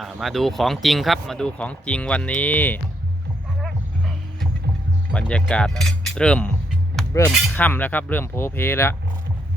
ามาดูของจริงครับมาดูของจริงวันนี้ บรรยากาศเริ่มเริ่มค่ำแล้วครับ เริ่มโพเพแล้ว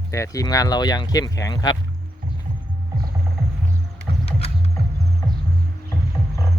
แต่ทีมงานเรายังเข้มแข็งครับ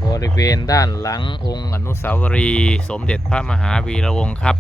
บริเวณด้านหลังองค์อนุสาวรีย์สมเด็จพระมหาวีระวงศ์ครับ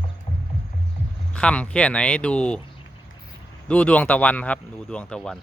ค่ำแค่ไหนดู ดูดวงตะวันครับ ดูดวงตะวัน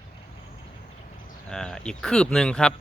อ่าอีกคืบหนึ่งครับ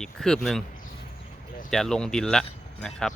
อีกคืบหนึ่งจะลงดินละนะครับ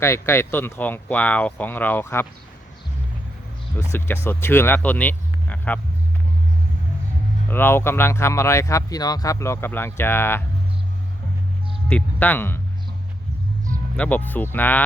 ใกล้ๆต้นทองกวาวของเราครับ รู้สึกจะสดชื่นแล้วต้นนี้นะครับ เรากำลังทำอะไรครับพี่น้องครับ เรากำลังจะติดตั้ง ระบบสูบน้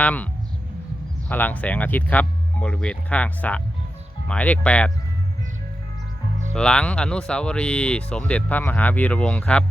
ำพลังแสงอาทิตย์ครับ บริเวณข้างสระหมายเลข8หลังอนุสาวรีย์สมเด็จพระมหาวีระวงศ์ครับ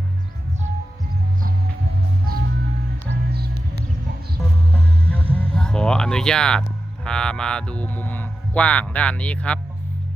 ออนุญาตพามาดูมุมกว้างด้านนี้ครับ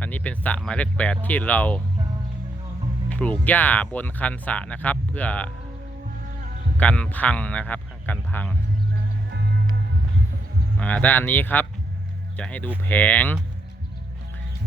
อันนี้เป็นสระหมายเลขแปดที่เราปลูกหญ้าบนคันสระนะครับ เพื่อกันพังนะครับกันพัง มาด้านนี้ครับ จะให้ดูแผง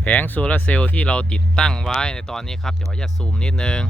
แผงโซลาร์เซลล์ที่เราติดตั้งไว้ในตอนนี้ครับเดี๋ยวขออนุญาตซูมนิดนึง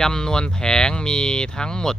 จำนวนแผงมีทั้งหมด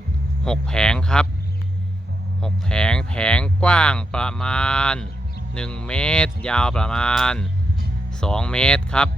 6 แผงครับ 6 แผง แผงกว้างประมาณ 1 เมตร ยาวประมาณ 2 เมตรครับ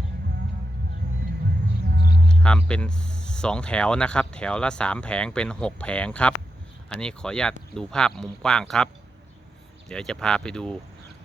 ทำเป็น 2 แถวนะครับ แถวละ 3 แผงเป็น 6 แผงครับ อันนี้ขออนุญาตดูภาพมุมกว้างครับ เดี๋ยวจะพาไปดู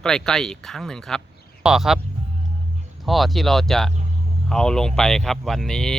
ใกล้ๆอีกครั้งหนึ่งครับท่อครับ ท่อที่เราจะเอาลงไปครับวันนี้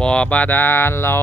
บ่อบาดาลเรา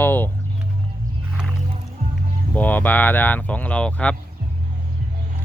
บ่อบาดาลของเราครับ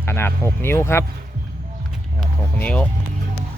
ขนาด 6 นิ้วครับขนาด6นิ้ว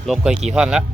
ลงไปกี่ท่อนแล้ว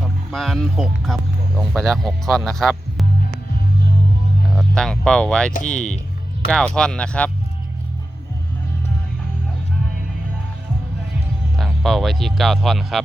ประมาณหกครับ ลงไปแล้ว 6 ท่อนนะครับเอ่อตั้งเป้าไว้ที่ 9 ท่อนนะครับ ตั้งเป้าไว้ที่ 9 ท่อนครับ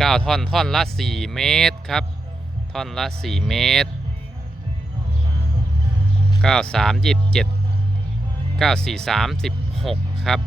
9 ท่อนท่อนละ 4 เมตรครับ ท่อนละ 4 เมตร 9 3 27 9 4 36 ครับ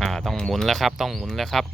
อ่า ต้องหมุนแล้วครับ ต้องหมุนแล้วครับ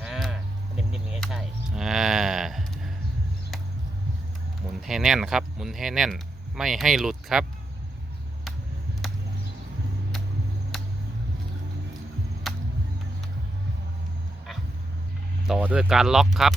อ่านิ่มๆอย่างนี้ใช่อ่าหมุนให้แน่นครับ หมุนให้แน่น ไม่ให้หลุดครับ ต่อด้วยการล็อกครับ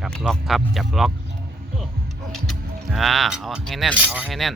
จับล็อกครับ จับล็อกอ่าเอาให้แน่น เอาให้แน่น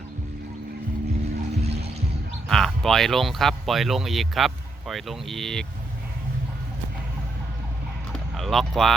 อ่าปล่อยลงครับ ปล่อยลงอีกครับ ปล่อยลงอีก ล็อกไว้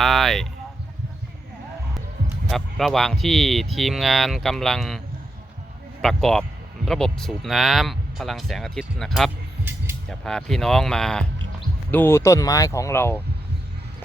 ครับ ระหว่างที่ทีมงานกำลังประกอบระบบสูบน้ำพลังแสงอาทิตย์นะครับ จะพาพี่น้องมาดูต้นไม้ของเรา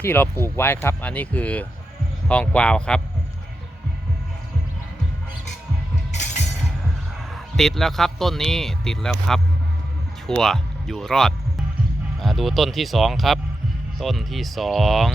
ที่เราปลูกไว้ครับ อันนี้คือทองกวาวครับ ติดแล้วครับต้นนี้ติดแล้วครับ ชัวร์อยู่รอดมาดูต้นที่สองครับ ต้นที่สอง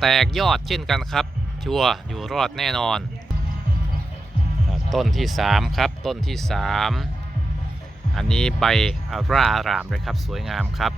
แตกยอดเช่นกันครับ ชัวร์อยู่รอดแน่นอนอต้นที่สามครับต้นที่สามอันนี้ใบอาร่าอารามเลยครับสวยงามครับ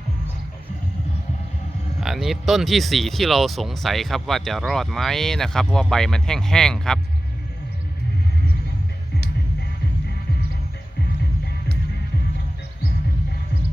อันนี้ต้นที่สี่ที่เราสงสัยครับว่าจะรอดไหมนะครับ เพราะว่าใบมันแห้งๆครับ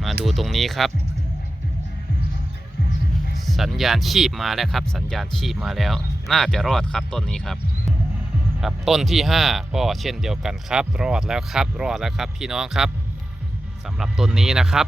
มาดูตรงนี้ครับ สัญญาณชีพมาแล้วครับ สัญญาณชีพมาแล้ว น่าจะรอดครับต้นนี้ครับ ครับต้นที่ 5 ก็เช่นเดียวกันครับ รอดแล้วครับ รอดแล้วครับ พี่น้องครับสำหรับต้นนี้นะครับ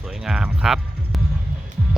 สวยงามครับ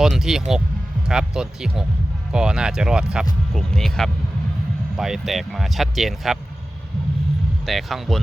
ต้นที่6ครับต้นที่ 6 ก็น่าจะรอดครับ กลุ่มนี้ครับ ใบแตกมาชัดเจนครับ แต่ข้างบน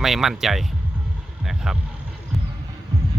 ไม่มั่นใจนะครับ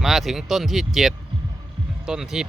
มาถึงต้นที่ 7 ต้นที่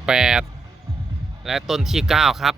8 และต้นที่ 9 ครับ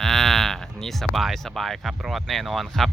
อ่านี่สบายสบายครับ รอดแน่นอนครับ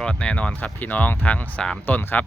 รอดแน่นอนครับพี่น้องทั้ง 3 ต้นครับ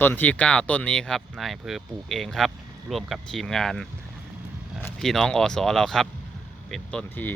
ต้นที่ 9 ต้นนี้ครับนายอำเภอปลูกเองครับ ร่วมกับทีมงานพี่น้องอสเราครับ เป็นต้นที่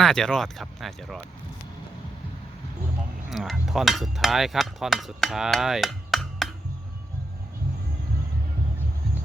น่าจะรอดครับ น่าจะรอดอท่อนสุดท้ายครับ ท่อนสุดท้าย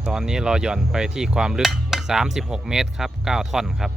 ตอนนี้เราหย่อนไปที่ความลึก 36 เมตรครับ 9 ท่อนครับ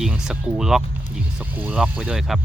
ยิงสกูล็อก ยิงสกูล็อกไว้ด้วยครับ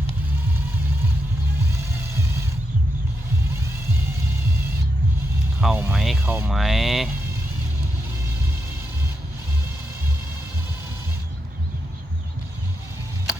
เข้าไหมเข้าไหม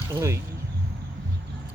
เฮ้ย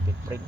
ติดปริ้ง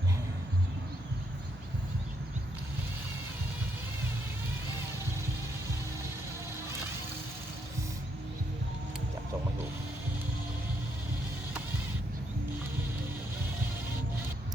จับทรงไม่ถูก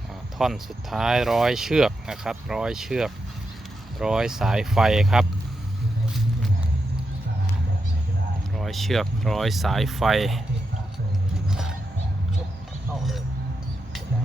อ่าท่อนสุดท้ายร้อยเชือกนะครับร้อยเชือก ร้อยสายไฟครับ ร้อยเชือกร้อยสายไฟเข้าเลยถูกไหม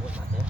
พูดมาเถอะ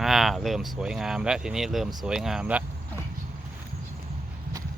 อ่า เริ่มสวยงามแล้ว ทีนี้เริ่มสวยงามแล้ว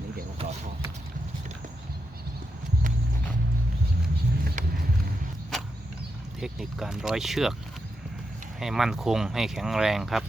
นี่เดี๋ยวมาต่อท่อเทคนิคการร้อยเชือก ให้มั่นคงให้แข็งแรงครับ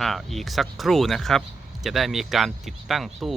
อ่าอีกสักครู่นะครับ จะได้มีการติดตั้งตู้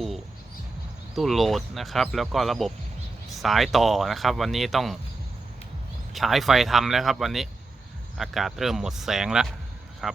ตู้โหลดนะครับ แล้วก็ระบบสายต่อนะครับ วันนี้ต้องฉายไฟทำแล้วครับ วันนี้อากาศเริ่มหมดแสงแล้วครับ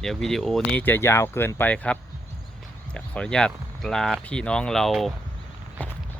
เดี๋ยววิดีโอนี้จะยาวเกินไปครับจะขออนุญาตลาพี่น้องเรา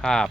ภาพ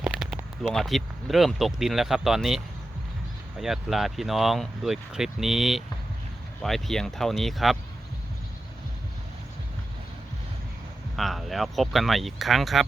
ดวงอาทิตย์เริ่มตกดินแล้วครับตอนนี้ ขออนุญาตลาพี่น้องด้วยคลิปนี้ ไว้เพียงเท่านี้ครับ อ่าแล้วพบกันใหม่อีกครั้งครับ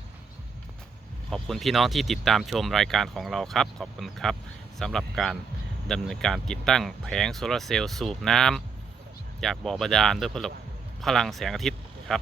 ขอบคุณพี่น้องที่ติดตามชมรายการของเราครับ ขอบคุณครับสำหรับการดำเนินการติดตั้งแผงโซลาร์เซลล์สูบน้ำจากบ่อบาดาลด้วยพลังพลังแสงอาทิตย์ครับ